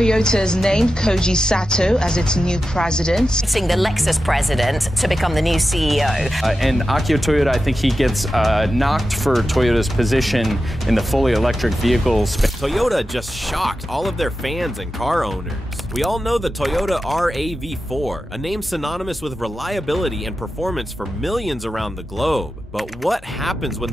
Toyota has named Koji Sato as its new president. Seeing the Lexus president to become the new CEO. Uh, and Akio Toyoda, I think he gets uh, knocked for Toyota's position in the fully electric vehicle space. Toyota just shocked all of their fans and car owners. We all know the Toyota RAV4, a name synonymous with reliability and performance for millions around the globe. But what happens when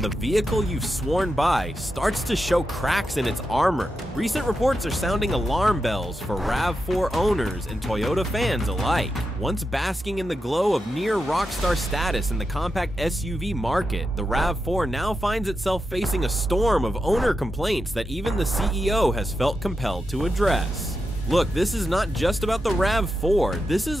the vehicle you've sworn by starts to show cracks in its armor? Recent reports are sounding alarm bells for RAV4 owners and Toyota fans alike. Once basking in the glow of near rockstar status in the compact SUV market, the RAV4 now finds itself facing a storm of owner complaints that even the CEO has felt compelled to address. Look, this is not just about the RAV4, this is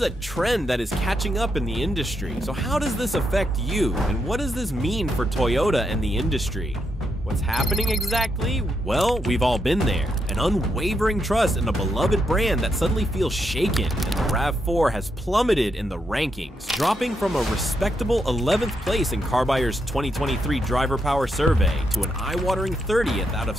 a trend that is catching up in the industry. So how does this affect you, and what does this mean for Toyota and the industry? What's happening exactly? Well, we've all been there. An unwavering trust in a beloved brand that suddenly feels shaken, and the RAV4 has plummeted in the rankings, dropping from a respectable 11th place in Carbuyer's 2023 driver power survey to an eye-watering 30th out of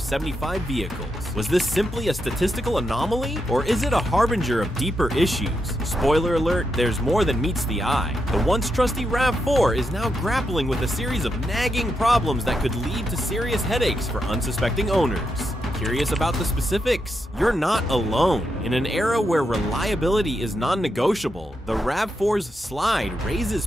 75 vehicles. Was this simply a statistical anomaly, or is it a harbinger of deeper issues? Spoiler alert, there's more than meets the eye. The once trusty RAV4 is now grappling with a series of nagging problems that could lead to serious headaches for unsuspecting owners. Curious about the specifics? You're not alone. In an era where reliability is non-negotiable, the RAV4's slide raises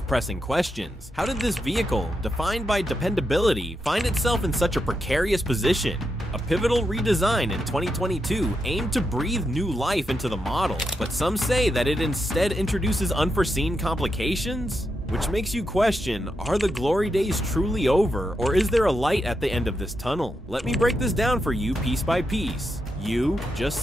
pressing questions. How did this vehicle, defined by dependability, find itself in such a precarious position? A pivotal redesign in 2022 aimed to breathe new life into the model, but some say that it instead introduces unforeseen complications? Which makes you question, are the glory days truly over, or is there a light at the end of this tunnel? Let me break this down for you piece by piece. You just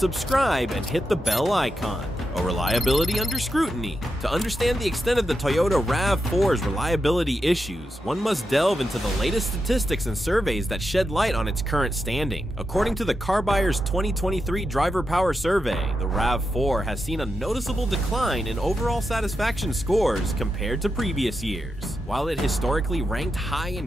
subscribe and hit the bell icon. A reliability under scrutiny. To understand the extent of the Toyota RAV4's reliability issues, one must delve into the latest statistics and surveys that shed light on its current standing. According to the Carbuyer's 2023 Driver Power Survey, the RAV4 has seen a noticeable decline in overall satisfaction scores compared to previous years. While it historically ranked high in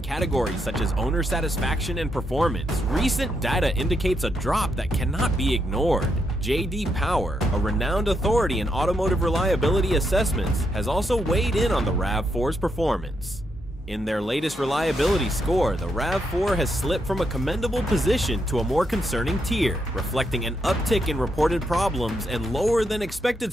categories such as owner satisfaction and performance, recent data indicates a drop that cannot be ignored. JD Power, a renowned authority in automotive reliability assessments, has also weighed in on the RAV4's performance. In their latest reliability score, the RAV4 has slipped from a commendable position to a more concerning tier, reflecting an uptick in reported problems and lower than expected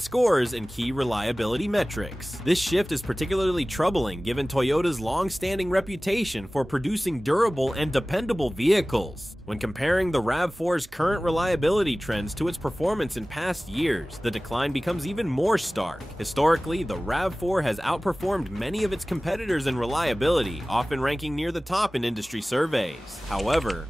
scores in key reliability metrics. This shift is particularly troubling given Toyota's long-standing reputation for producing durable and dependable vehicles. When comparing the RAV4's current reliability trends to its performance in past years, the decline becomes even more stark. Historically, the RAV4 has outperformed many of its competitors in reliability often ranking near the top in industry surveys. However,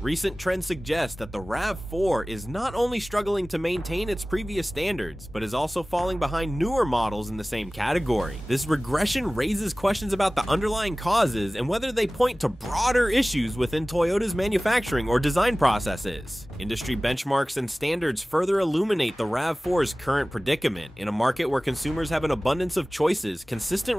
recent trends suggest that the RAV4 is not only struggling to maintain its previous standards, but is also falling behind newer models in the same category. This regression raises questions about the underlying causes and whether they point to broader issues within Toyota's manufacturing or design processes. Industry benchmarks and standards further illuminate the RAV4's current predicament. In a market where consumers have an abundance of choices, consistent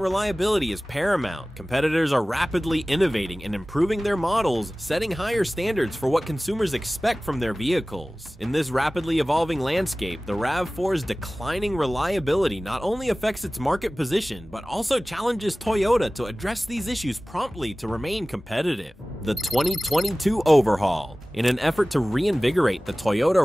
reliability is paramount. Competitors are rapidly innovating and improving their models, setting higher standards for what consumers expect from their vehicles. In this rapidly evolving landscape, the RAV4's declining reliability not only affects its market position, but also challenges Toyota to address these issues promptly to remain competitive. The 2022 overhaul. In an effort to reinvigorate the Toyota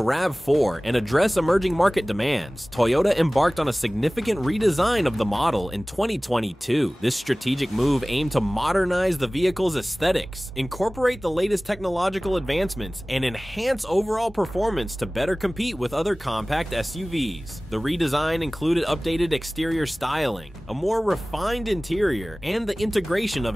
RAV4 and address emerging market demands, Toyota embarked on a significant redesign of the model in 2022. This strategic move aimed to modernize the vehicle's aesthetics, incorporate the latest technological advancements, and enhance overall performance to better compete with other compact SUVs. The redesign included updated exterior styling, a more refined interior, and the integration of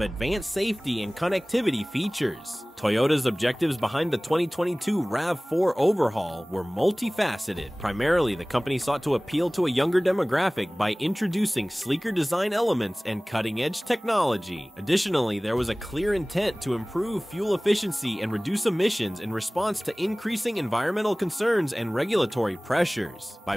advanced safety and connectivity features. Toyota's objectives behind the 2022 RAV4 overhaul were multifaceted. Primarily, the company sought to appeal to a younger demographic by introducing sleeker design elements and cutting-edge technology. Additionally, there was a clear intent to improve fuel efficiency and reduce emissions in response to increasing environmental concerns and regulatory pressures. By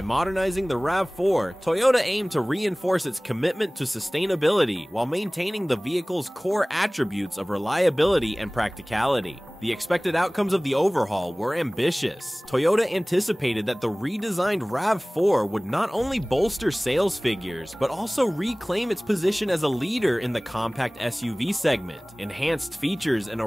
modernizing the RAV4, Toyota aimed to reinforce its commitment to sustainability while maintaining the vehicle's core attributes of reliability and practicality reality. The expected outcomes of the overhaul were ambitious. Toyota anticipated that the redesigned RAV4 would not only bolster sales figures, but also reclaim its position as a leader in the compact SUV segment. Enhanced features and a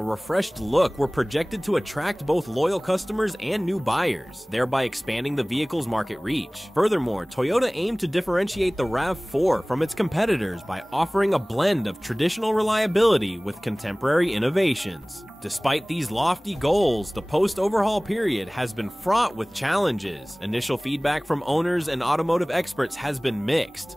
refreshed look were projected to attract both loyal customers and new buyers, thereby expanding the vehicle's market reach. Furthermore, Toyota aimed to differentiate the RAV4 from its competitors by offering a blend of traditional reliability with contemporary innovations. Despite these lofty goals, the post-overhaul period has been fraught with challenges. Initial feedback from owners and automotive experts has been mixed,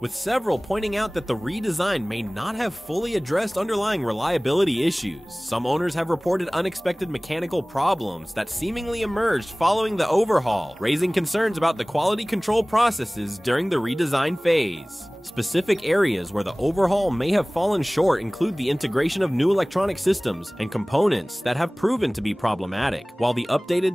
with several pointing out that the redesign may not have fully addressed underlying reliability issues. Some owners have reported unexpected mechanical problems that seemingly emerged following the overhaul, raising concerns about the quality control processes during the redesign phase. Specific areas where the overhaul may have fallen short include the integration of new electronic systems and components that have proven to be problematic. While the updated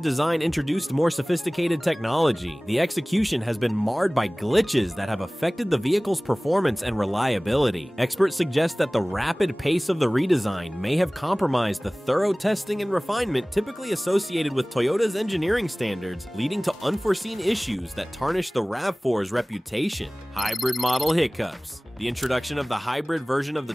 design introduced more sophisticated technology, the execution has been marred by glitches that have affected the vehicle's performance and reliability. Experts suggest that the rapid pace of the redesign may have compromised the thorough testing and refinement typically associated with Toyota's engineering standards, leading to unforeseen issues that tarnish the RAV4's reputation. Hybrid model hiccups. The introduction of the hybrid version of the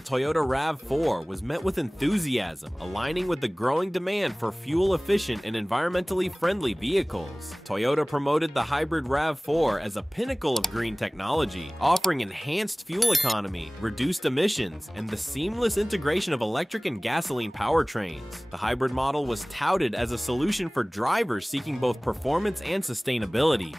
Toyota RAV4 was met with enthusiasm, aligning with the growing demand for fuel-efficient and environmentally friendly vehicles. Toyota promoted the hybrid RAV4 as a pinnacle of green technology, offering enhanced fuel economy, reduced emissions, and the seamless integration of electric and gasoline powertrains. The hybrid model was touted as a solution for drivers seeking both performance and sustainability,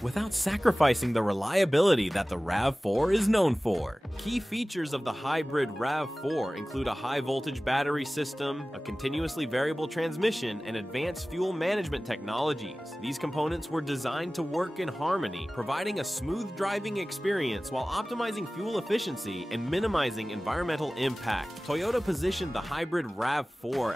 without sacrificing the reliability that the RAV4 is known for. Key features of the hybrid RAV4 include a high voltage battery system, a continuously variable transmission, and advanced fuel management technologies. These components were designed to work in harmony, providing a smooth driving experience while optimizing fuel efficiency and minimizing environmental impact. Toyota positioned the hybrid RAV4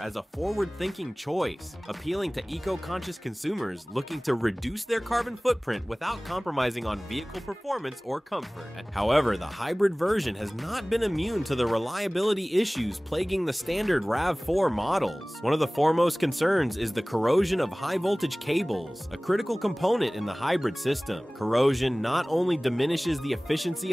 as a forward-thinking choice, appealing to eco-conscious consumers looking to reduce their carbon footprint without compromising on vehicle performance or comfort. However, the hybrid version has not been immune to the reliability issues plaguing the standard RAV4 models. One of the foremost concerns is the corrosion of high voltage cables, a critical component in the hybrid system. Corrosion not only diminishes the efficiency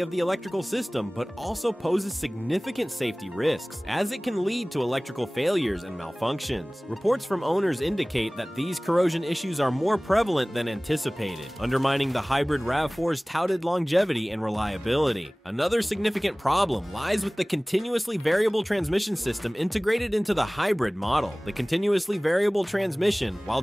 of the electrical system, but also poses significant safety risks, as it can lead to electrical failures and malfunctions. Reports from owners indicate that these corrosion issues are more prevalent than anticipated, undermining the hybrid RAV4's touted longevity and reliability. Another significant problem lies with the continuously variable transmission system integrated into the hybrid model. The continuously variable transmission, while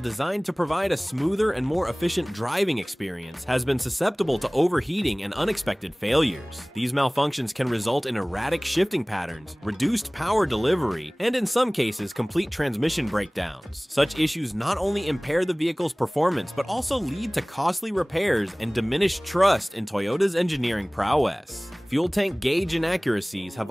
designed to provide a smoother and more efficient driving experience, has been susceptible to overheating and unexpected failures. These malfunctions can result in erratic shifting patterns, reduced power delivery, and in some cases, complete transmission breakdowns. Such issues not only impair the vehicle's performance, but also lead to costly repairs and diminished trust in Toyota's engineering prowess. Fuel tank gauge inaccuracies have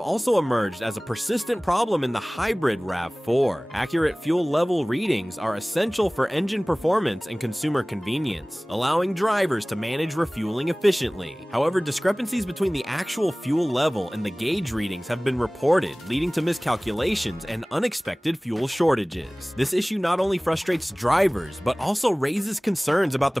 also emerged as a persistent problem in the hybrid RAV4. Accurate fuel level readings are essential for engine performance and consumer convenience, allowing drivers to manage refueling efficiently. However, discrepancies between the actual fuel level and the gauge readings have been reported, leading to miscalculations and unexpected fuel shortages. This issue not only frustrates drivers, but also raises concerns about the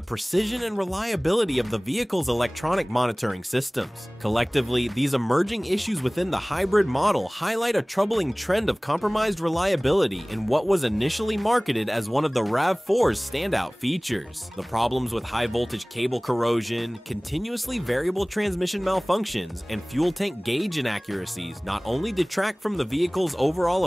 precision and reliability of the vehicle's electronic monitoring systems. Collectively, these emerging issues within the hybrid model highlight a troubling trend of compromised reliability in what was initially marketed as one of the RAV4's standout features. The problems with high voltage cable corrosion, continuously variable transmission malfunctions, and fuel tank gauge inaccuracies not only detract from the vehicle's overall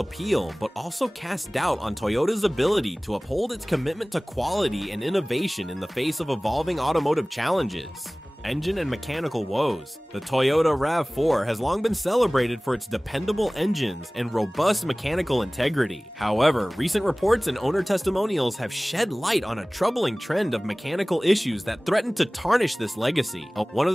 appeal, but also cast doubt on Toyota's ability to uphold its commitment to quality and innovation in the face of evolving automotive challenges engine and mechanical woes. The Toyota RAV4 has long been celebrated for its dependable engines and robust mechanical integrity. However, recent reports and owner testimonials have shed light on a troubling trend of mechanical issues that threaten to tarnish this legacy. Uh, one of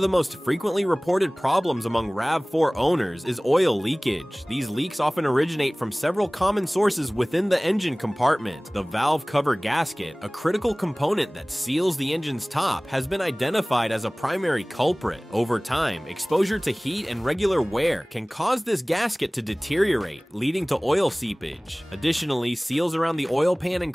the most frequently reported problems among RAV4 owners is oil leakage. These leaks often originate from several common sources within the engine compartment. The valve cover gasket, a critical component that seals the engine's top, has been identified as a primary primary culprit. Over time, exposure to heat and regular wear can cause this gasket to deteriorate, leading to oil seepage. Additionally, seals around the oil pan and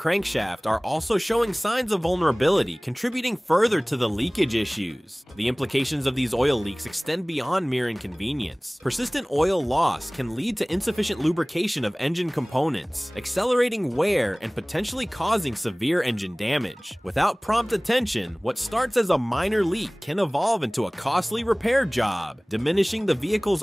crankshaft are also showing signs of vulnerability, contributing further to the leakage issues. The implications of these oil leaks extend beyond mere inconvenience. Persistent oil loss can lead to insufficient lubrication of engine components, accelerating wear and potentially causing severe engine damage. Without prompt attention, what starts as a minor leak can evolve into a costly repair job, diminishing the vehicle's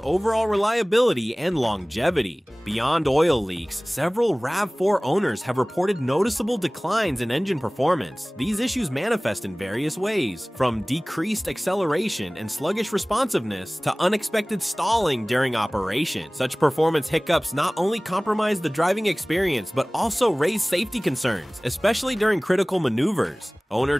overall reliability and longevity. Beyond oil leaks, several RAV4 owners have reported noticeable declines in engine performance. These issues manifest in various ways, from decreased acceleration and sluggish responsiveness to unexpected stalling during operation. Such performance hiccups not only compromise the driving experience, but also raise safety concerns, especially during critical maneuvers. Owner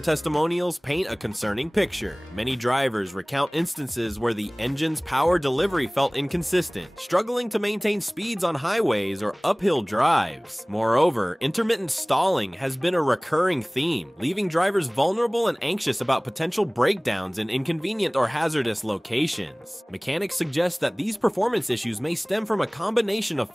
testimonials paint a concerning picture. Many drivers recount instances where the engine's power delivery felt inconsistent, struggling to maintain speeds on highways or uphill drives. Moreover, intermittent stalling has been a recurring theme, leaving drivers vulnerable and anxious about potential breakdowns in inconvenient or hazardous locations. Mechanics suggest that these performance issues may stem from a combination of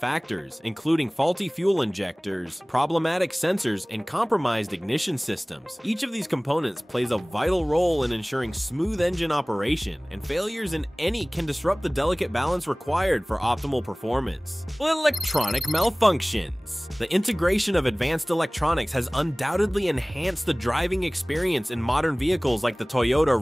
factors, including faulty fuel injectors, problematic sensors, and compromised ignition systems. Each of these components plays a vital role in ensuring smooth engine operation, and failures in any can disrupt the delicate balance required for optimal performance. Electronic malfunctions. The integration of advanced electronics has undoubtedly enhanced the driving experience in modern vehicles like the Toyota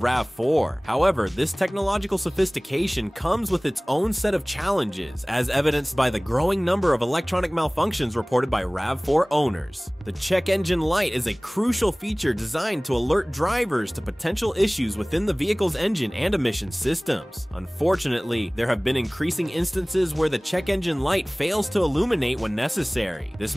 RAV4. However, this technological sophistication comes with its own set of challenges, as evidenced by the growing number of electronic malfunctions reported by RAV4 owners. The check engine light is a crucial feature designed to alert drivers to potential issues within the vehicle's engine and emission systems. Unfortunately, there have been increasing instances where the check engine light fails to illuminate when necessary. This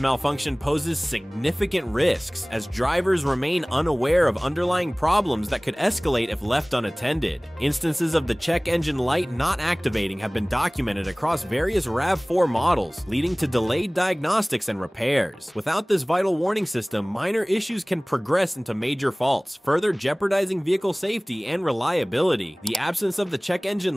malfunction poses significant risks as drivers remain unaware of underlying problems that could escalate if left unattended. Instances of the check engine light not activating have been documented across various RAV4 models, leading to delayed diagnostics and repairs. Without this vital warning system, minor issues can progress into major faults, further jeopardizing vehicle safety and reliability. The absence of the check engine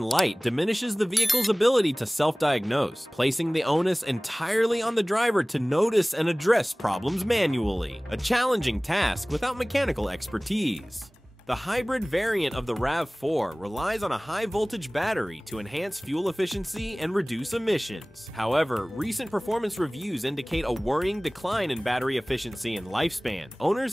light diminishes the vehicle's ability to self-diagnose, placing the onus entirely on the driver to notice and address problems manually. A challenging task without mechanical expertise. The hybrid variant of the RAV4 relies on a high voltage battery to enhance fuel efficiency and reduce emissions. However, recent performance reviews indicate a worrying decline in battery efficiency and lifespan. Owners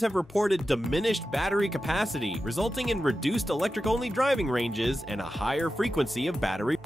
have reported diminished battery capacity, resulting in reduced electric-only driving ranges and a higher frequency of battery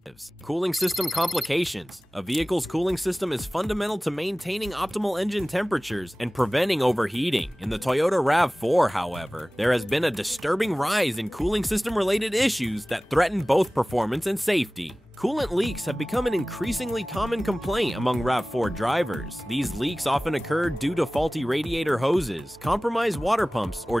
Cooling system complications. A vehicle's cooling system is fundamental to maintaining optimal engine temperatures and preventing overheating. In the Toyota RAV4, however, there has been a disturbing rise in cooling system related issues that threaten both performance and safety. Coolant leaks have become an increasingly common complaint among RAV4 drivers. These leaks often occur due to faulty radiator hoses, compromised water pumps, or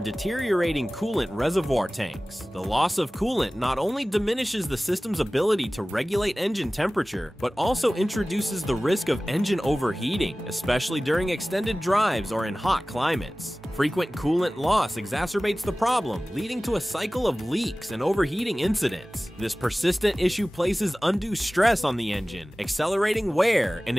deteriorating coolant reservoir tanks. The loss of coolant not only diminishes the system's ability to regulate engine temperature, but also introduces the risk of engine overheating, especially during extended drives or in hot climates. Frequent coolant loss exacerbates the problem, leading to a cycle of leaks and overheating incidents. This persistent issue places undue stress on the engine, accelerating wear and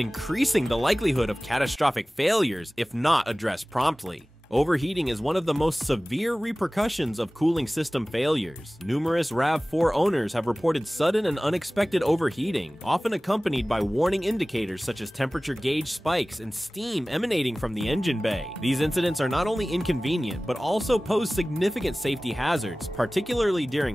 increasing the likelihood of catastrophic failures if not addressed promptly. Overheating is one of the most severe repercussions of cooling system failures. Numerous RAV4 owners have reported sudden and unexpected overheating, often accompanied by warning indicators such as temperature gauge spikes and steam emanating from the engine bay. These incidents are not only inconvenient, but also pose significant safety hazards, particularly during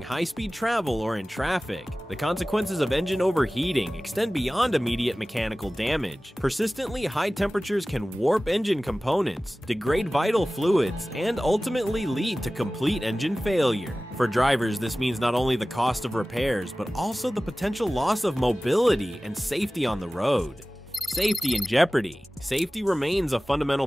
high-speed travel or in traffic. The consequences of engine overheating extend beyond immediate mechanical damage. Persistently high temperatures can warp engine components, degrade vital fluids and ultimately lead to complete engine failure. For drivers, this means not only the cost of repairs, but also the potential loss of mobility and safety on the road. Safety in jeopardy. Safety remains a fundamental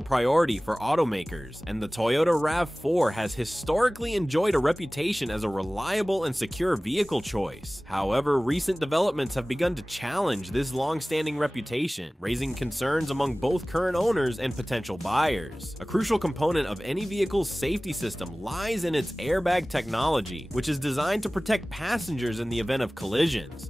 priority for automakers, and the Toyota RAV4 has historically enjoyed a reputation as a reliable and secure vehicle choice. However, recent developments have begun to challenge this long-standing reputation, raising concerns among both current owners and potential buyers. A crucial component of any vehicle's safety system lies in its airbag technology, which is designed to protect passengers in the event of collisions.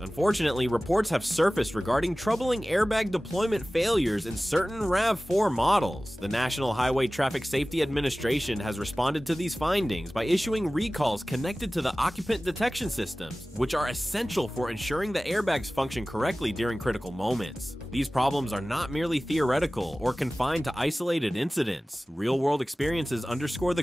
Unfortunately, reports have surfaced regarding troubling airbag deployment failures in certain certain RAV4 models. The National Highway Traffic Safety Administration has responded to these findings by issuing recalls connected to the occupant detection systems, which are essential for ensuring the airbags function correctly during critical moments. These problems are not merely theoretical or confined to isolated incidents. Real-world experiences underscore the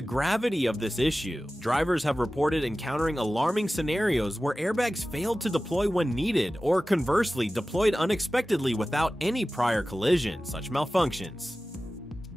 gravity of this issue. Drivers have reported encountering alarming scenarios where airbags failed to deploy when needed, or conversely, deployed unexpectedly without any prior collision, such malfunctions.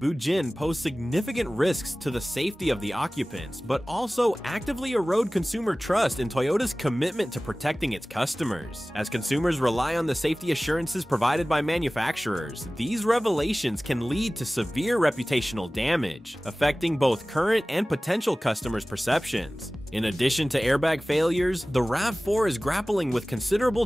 Bujin pose significant risks to the safety of the occupants, but also actively erode consumer trust in Toyota's commitment to protecting its customers. As consumers rely on the safety assurances provided by manufacturers, these revelations can lead to severe reputational damage, affecting both current and potential customers' perceptions. In addition to airbag failures, the RAV4 is grappling with considerable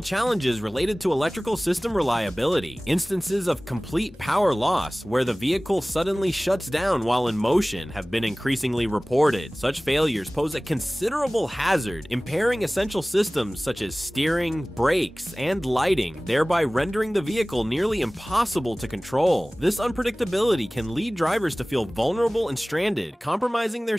challenges related to electrical system reliability. Instances of complete power loss, where the vehicle suddenly shuts down while in motion, have been increasingly reported. Such failures pose a considerable hazard, impairing essential systems such as steering, brakes, and lighting, thereby rendering the vehicle nearly impossible to control. This unpredictability can lead drivers to feel vulnerable and stranded, compromising their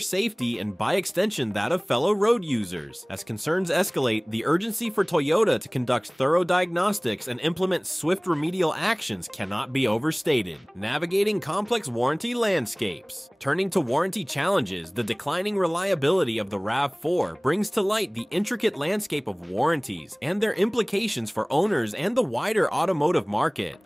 safety and by extension that of fellow fellow road users. As concerns escalate, the urgency for Toyota to conduct thorough diagnostics and implement swift remedial actions cannot be overstated. Navigating complex warranty landscapes. Turning to warranty challenges, the declining reliability of the RAV4 brings to light the intricate landscape of warranties and their implications for owners and the wider automotive market.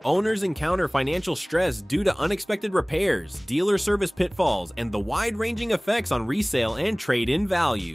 Owners encounter financial stress due to unexpected repairs, dealer service pitfalls, and the wide-ranging effects on resale and trade-in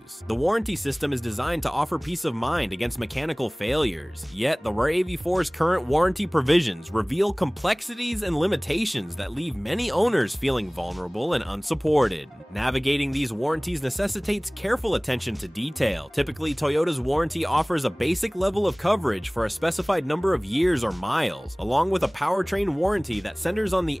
values. The warranty system is designed to offer peace of mind against mechanical failures, yet the RAV4's current warranty provisions reveal complexities and limitations that leave many owners feeling vulnerable and unsupported. Navigating these warranties necessitates careful attention to detail. Typically, Toyota's warranty offers a basic level of coverage for a specified number of years or miles, along with a powertrain warranty that centers on the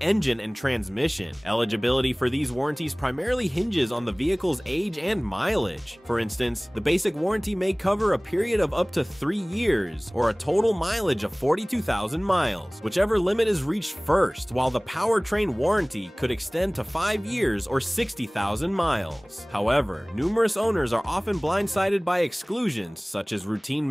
engine and transmission. Eligibility for these warranties primarily hinges on the vehicle's age and mileage. For instance, the basic warranty may cover a period of up to 3 years, or a total mileage of 42,000 miles, whichever limit is reached first, while the powertrain warranty could extend to 5 years or 60,000 miles. However, numerous owners are often blindsided by exclusions, such as routine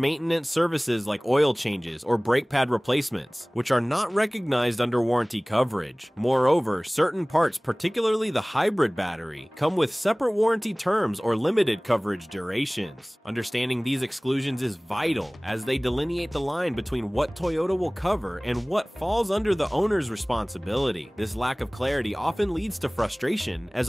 maintenance services like oil changes or brake pad replacements, which are not recognized under warranty coverage. Moreover, certain parts, particularly the hybrid battery, come with separate warranty terms or limited coverage durations. Understanding these exclusions is vital as they delineate the line between what Toyota will cover and what falls under the owner's responsibility. This lack of clarity often leads to frustration as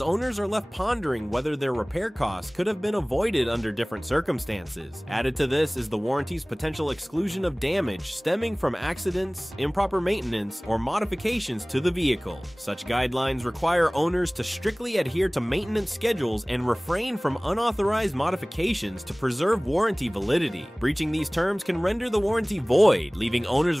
owners are left pondering whether their repair costs could have been avoided under different circumstances. Added to this is the warranty's potential exclusion of damage stemming from accidents, improper maintenance, or modifications to the vehicle. Such guidelines require owners to strictly adhere to maintenance schedules and refrain from unauthorized authorized modifications to preserve warranty validity. Breaching these terms can render the warranty void, leaving owners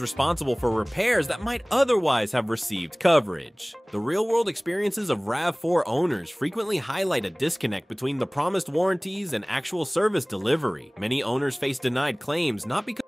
responsible for repairs that might otherwise have received coverage. The real-world experiences of RAV4 owners frequently highlight a disconnect between the promised warranties and actual service delivery. Many owners face denied claims not because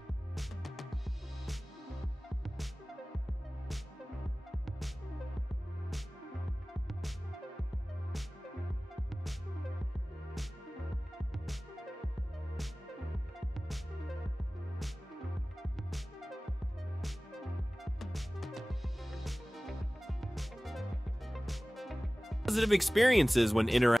positive experiences when interacting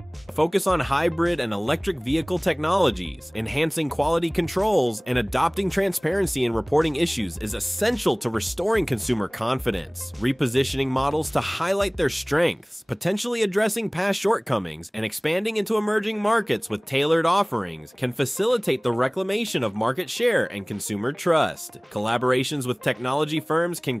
focus on hybrid and electric vehicle technologies, enhancing quality controls, and adopting transparency in reporting issues is essential to restoring consumer confidence. Repositioning models to highlight their strengths, potentially addressing past shortcomings, and expanding into emerging markets with tailored offerings can facilitate the reclamation of market share and consumer trust. Collaborations with technology firms can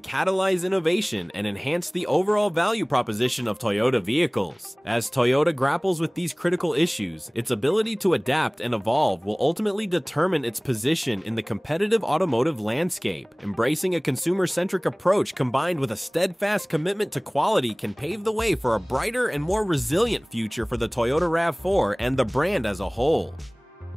catalyze innovation and enhance the overall value proposition of Toyota vehicles. As Toyota grapples with these critical issues, its ability to adapt and evolve will ultimately determine its position in the competitive automotive landscape. Embracing a consumer-centric approach combined with a steadfast commitment to quality can pave the way for a brighter and more resilient future for the Toyota RAV4 and the brand as a whole.